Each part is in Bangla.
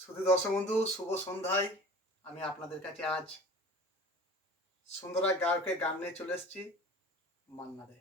শুধু দর্শক বন্ধু শুভ সন্ধ্যায়। আমি আপনাদের কাছে আজ সুন্দরা গায়কের গান নিয়ে চলে এসেছি, মান্নাদে।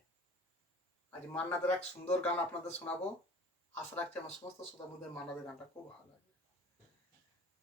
আজ মান্নাদের এক সুন্দর গান আপনাদের শোনাবো। আশা রাখছি আমার সমস্ত শ্রোতার মধ্যে মান্নাদের গানটা খুব ভালো লাগে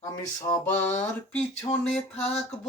আমি সবার পিছনে থাকব,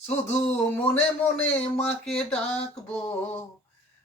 শুধু মনে মনে মাকে ডাকবো।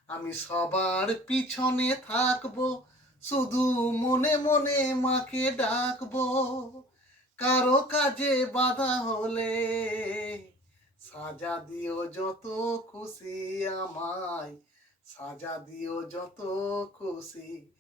আমি সবার পিছনে থাকব, শুধু মনে মনে মাকে ডাকবো। কারও কাজে বাধা হলে সাজা দিও যত খুশি আমায়, সাজা দিও যত খুশি।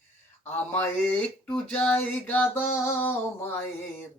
আমায় একটু জায়গা দাও মায়ের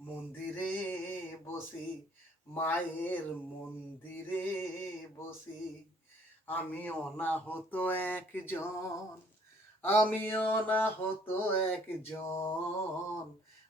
মন্দিরে বসি, মায়ের মন্দিরে বসি। আমি অনাহত একজন, আমি অনাহত একজন।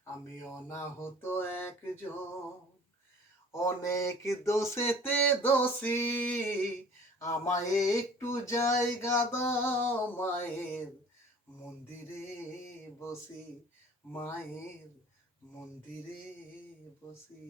আমি অনাহত একজন। অনেক দোষেতে দোষী। আমায় একটু জায়গা দাও মায়ের মন্দিরে বসি, মায়ের মন্দিরে বসি।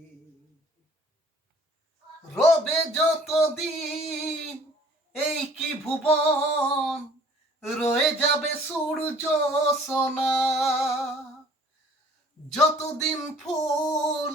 রবে যতদিন এই কি ভুবন, রয়ে যাবে সূর্য সোনা। যতদিন ফুল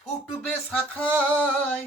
ফুটবে শাখায়,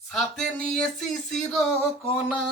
সাথে নিয়ে শিশির কণা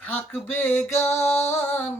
থাকবে গান,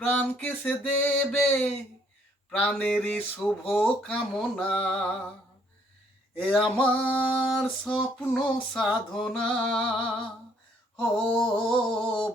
প্রাণকে সে দেবে, প্রাণেরই শুভ কামনা। এ আমার স্বপ্ন সাধনা। ও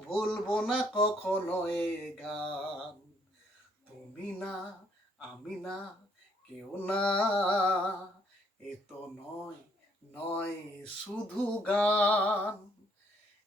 ভুলবো না কখনো এ গান। তুমি না আমি না, কেউ না। এ তো নয় নয় শুধু গান।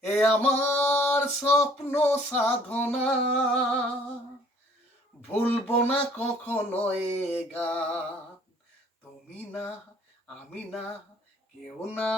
এ আমার স্বপ্ন সাধনা। ভুলবো না কখনো এ গান। তুমি না, আমি না, কেউ না।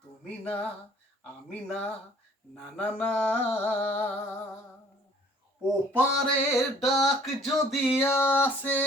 তুমি না, আমি না না না না। ওপারের ডাক যদি আসে,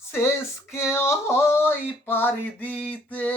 শেষকে হয় পারি দিতে।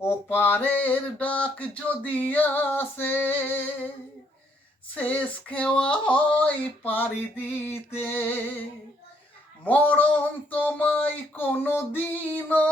ওপারের ডাক যদি আসে শেষ খেওয়া হয় পারি দিতে। মরণ তোমায় কোনো দিনও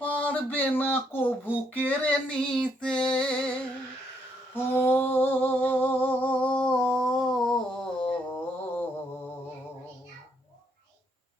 পারবে না কভু কেড়ে নিতে ও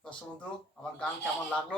দর্শক বন্ধু আমার গান লাগল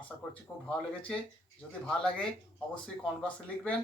আশা করছি খুব ভালো লেগেছে। যদি ভালো লাগে, অবশ্যই বক্সে লিখবেন,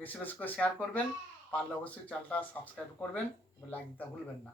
বেশি বেশি করে শেয়ার করবেন। পারলে অবশ্যই চ্যানেলটা সাবস্ক্রাইব করবেন এবং লাইক দিতে ভুলবেন না।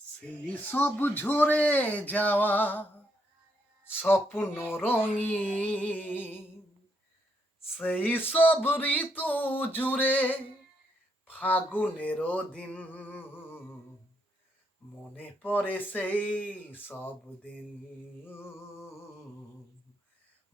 সেই সব ঝরে যাওয়া স্বপ্ন রঙিন, সেই সব ঋতু জুড়ে ফাগুনের দিন। মনে পড়ে সেই সব দিন।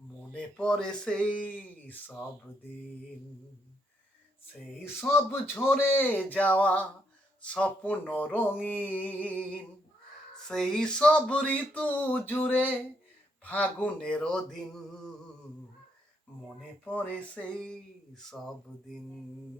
মনে পড়ে সেই সব দিন। সেই সব ঝরে যাওয়া স্বপ্ন রঙিন। সেই সব ঋতু জুড়ে ফাগুনের দিন। মনে পড়ে সেই সব দিন।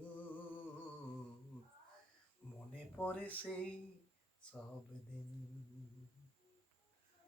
মনে পড়ে সেই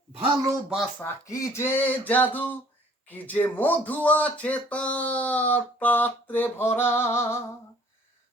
ভালোবাসা কি যে জাদু, কি যে মধু আছে তার পাত্রে ভরা।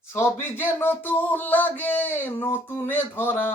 সবই যে নতুন লাগে, নতুনে ধরা।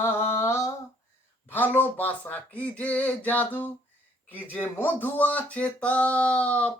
ভালোবাসা কি যে জাদু, কি যে মধু আছে তা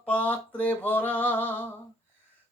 পাত্রে ভরা।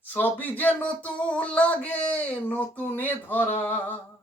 সবই যে নতুন লাগে, নতুনে ধরা।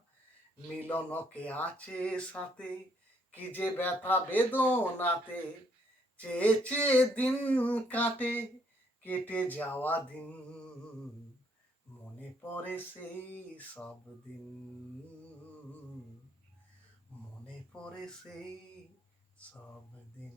মিলনকে আছে সাথে, কি যে ব্যথা বেদনাতে চেয়ে চেয়ে দিন কাটে, কেটে যাওয়া দিন, মনে পড়ে সেই সব দিন। মনে পড়ে সেই সব দিন।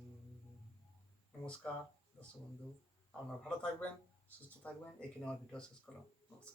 নমস্কার, দর্শক বন্ধু, আপনারা ভালো থাকবেন, সুস্থ থাকবেন, এখানে আমার ভিডিও শেষ করলাম। নমস্কার।